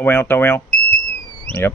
ตะแววตะแววนี่ครับ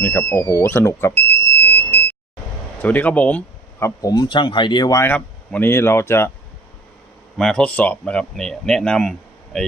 นี่ครับ โอ้โห สนุกครับ สวัสดีครับผม ครับ ผมช่างไผ่ DIY ครับ วันนี้เราจะมาทดสอบนะครับนี่แนะนำไอ้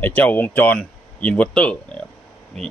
ไอ้เจ้าวงจรอินเวอร์เตอร์นะครับนี่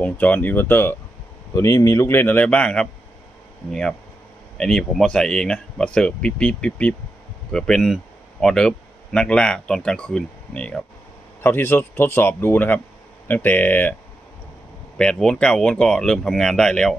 วงจรอินเวอร์เตอร์ ตัวนี้มีลูกเล่นอะไรบ้างครับ นี่ครับไอ้นี่ผมมาใส่เองนะมาเสิร์ฟปิ๊บปิ๊บปิ๊บปิ๊บเผื่อเป็นออเดิร์ฟ นักล่าตอนกลางคืนนี่ครับ เท่าที่ทดสอบดูนะครับ ตั้งแต่8โวลต์9โวลต์ก็เริ่มทำงานได้แล้ว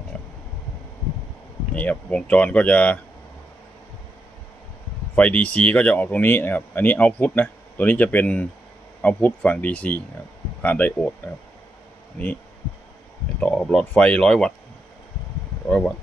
นี่ครับวงจรก็จะ ไฟ DC ก็จะออกตรงนี้นะครับ อันนี้เอาพุทนะตัวนี้จะเป็นเอาพุทฝั่ง DC ครับผ่านไดโอดนะครับนนี้ต่อหลอดไฟร้อยวัตต์ร้อยวัตต์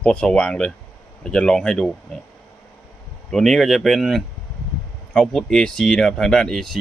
โคตรสว่างเลยเดี๋ยวจะลองให้ดูนี่ตัวนี้ก็จะเป็น เอาพุท AC นะครับทางด้าน AC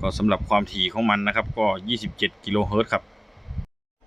ก็สำหรับความถี่ของมันนะครับ ก็ 27 กิโลเฮิรตซ์ครับ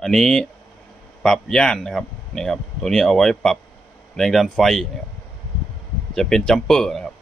อันนี้ปรับย่านนะครับนี่ครับ ตัวนี้เอาไว้ปรับแรงดันไฟนะครับจะเป็นจัมเปอร์นะครับ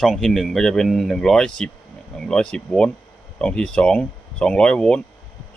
ช่องที่หนึ่งก็จะเป็นหนึ่งร้อยสิบหนึ่งร้อยสิบโวลต์ช่องที่สองสองร้อยโวลต์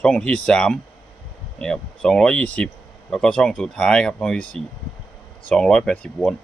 ช่องที่สามนี่ครับสองร้อยยี่สิบแล้วก็ช่องสุดท้ายครับช่องที่สี่สองร้อยแปดสิบโวลต์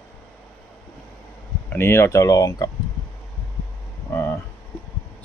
อันนี้เราจะลองกับ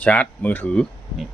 ชาร์จมือถือนี่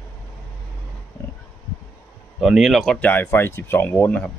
ตอนนี้เราก็จ่ายไฟสิบสองโวลต์นะครับ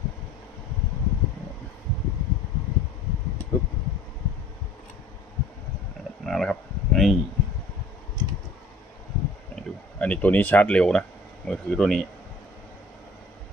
มาแล้วครับ นี่ดู อันนี้ตัวนี้ชาร์จเร็วนะ มือถือตัวนี้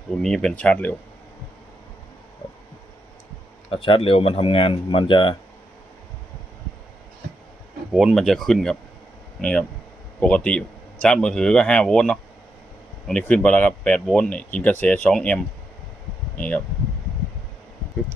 ตัวนี้เป็นชาร์จเร็วถ้าชาร์จเร็วมันทำงานมันจะ โวลต์มันจะขึ้นครับนี่ครับปกติชาร์จมือถือก็ห้าโวลต์เนาะอันนี้ขึ้นไปแล้วครับแปดโวลต์นี่กินกระแสสองแอมป์นี่ครับปึ๊บ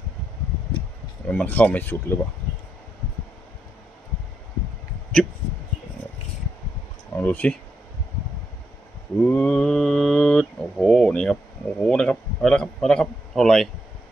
แล้วมันเข้าไม่สุดหรือเปล่าจึ๊บลองดูสิอืดโอ้โห นี่ครับ โอ้โห นะครับไปแล้วครับไปแล้วครับ เท่าไหร่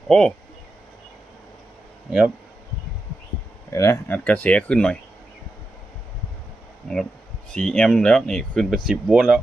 โอ้ นี่ครับ เห็นนะ อัดกระแสขึ้นหน่อย นะครับสี่แอมป์แล้วนี่ขึ้นเป็นสิบโวลต์แล้ว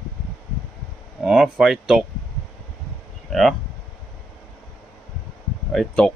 อ๋อ ไฟตก เดี๋ยว ไฟตก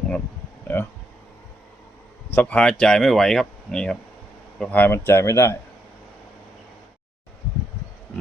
นะครับเดี๋ยวสภายจ่ายไม่ไหวครับ นี่ครับสภายมันจ่ายไม่ได้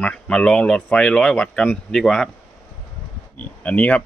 มา มาลองหลอดไฟร้อยวัตต์กันดีกว่าครับนี่อันนี้ครับ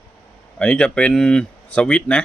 อันนี้จะเป็นสวิตช์นะ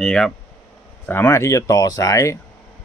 นี่ครับ สามารถที่จะต่อสาย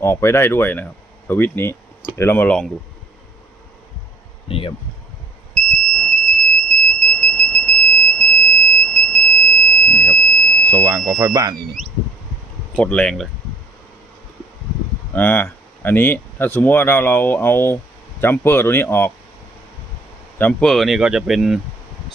ออกไปได้ด้วยนะครับสวิตช์นี้ เดี๋ยวเรามาลองดู นี่ครับ นี่ครับ สว่างกว่าไฟบ้านอีกนี่โคตรแรงเลย อ่า อันนี้ถ้าสมมติว่าเราเราเอาจัมเปอร์ตัวนี้ออก จัมเปอร์นี่ก็จะเป็น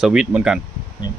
สวิตช์เหมือนกันนี่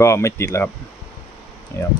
ก็ไม่ติดแล้วครับนี่ครับ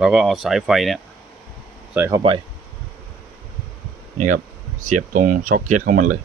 เราก็เอาสายไฟเนี่ยใส่เข้าไป นี่ครับ เสียบตรงช็อคเก็ตของมันเลย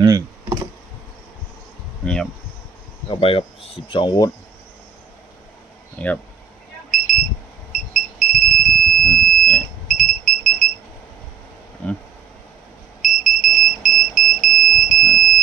นี่นี่ครับ เข้าไปกับสิบสองโวลต์นี่ครับ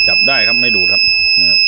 จับได้ครับไม่ดูดครับนี่ครับนี่ครับ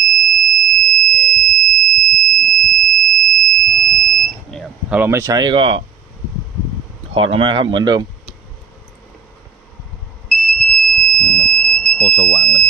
ถ้าเราไม่ใช้ก็ถอดออกมาครับ เหมือนเดิมโคตรสว่างเลย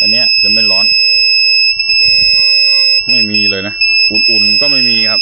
อันเนี้ยจะไม่ร้อน ไม่มีเลยนะ อุ่นๆก็ไม่มีครับ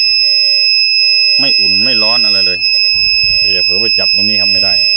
ไม่อุ่นไม่ร้อนอะไรเลยอย่าเผลอไปจับตรงนี้ครับไม่ได้ครับ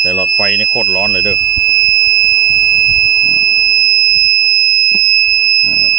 แต่หลอดไฟนี่โคตรร้อนเลยเด้อ นี่ครับ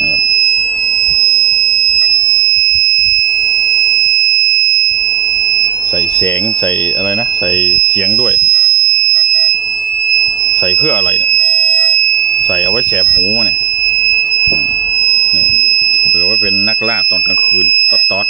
นี่ครับใส่แสงใส่อะไรนะ ใส่เสียงด้วย ใส่เพื่ออะไรเนี่ย ใส่เอาไว้แสบหูเนี่ยอืมนี่เผื่อไว้เป็นนักล่าตอนกลางคืนต๊อดต๊อด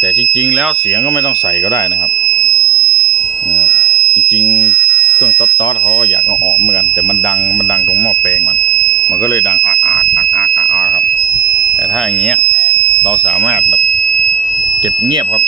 แต่จริงๆแล้วเสียงก็ไม่ต้องใส่ก็ได้นะครับนะครับจริงๆ เครื่องต๊อดต๊อดเขาก็อยากเอาออกเหมือนกันแต่มันดังมันดังตรงหม้อแปลงมัน มันก็เลยดังอาดอาดอาดอาดอาดครับ แต่ถ้าอย่างเงี้ย เราสามารถแบบเก็บเงียบครับ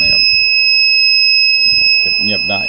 นะครับเก็บเงียบได้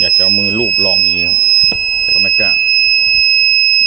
อยากจะเอามือลูบลองอย่างนี้ครับแต่ก็ไม่กล้า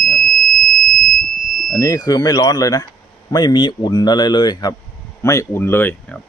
นะครับอันนี้คือไม่ร้อนเลยนะ ไม่มีอุ่นอะไรเลยครับ ไม่อุ่นเลยครับ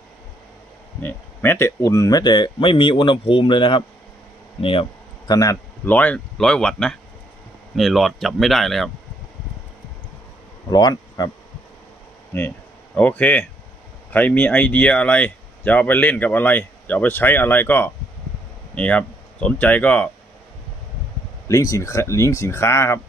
นี่แม้แต่อุ่นแม้แต่ไม่มีอุณหภูมิเลยนะครับ นี่ครับขนาดร้อยร้อยวัตต์นะนี่หลอดจับไม่ได้เลยครับ ร้อนครับนี่โอเค ใครมีไอเดียอะไร จะเอาไปเล่นกับอะไร จะเอาไปใช้อะไรก็ นี่ครับ สนใจก็ ลิงก์สินค้าลิงก์สินค้าครับ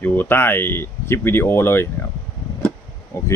อยู่ใต้คลิปวิดีโอเลยนะครับ โอเค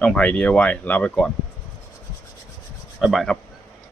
ต้องไผ่ DIY ลาไปก่อน บ๊ายบายครับ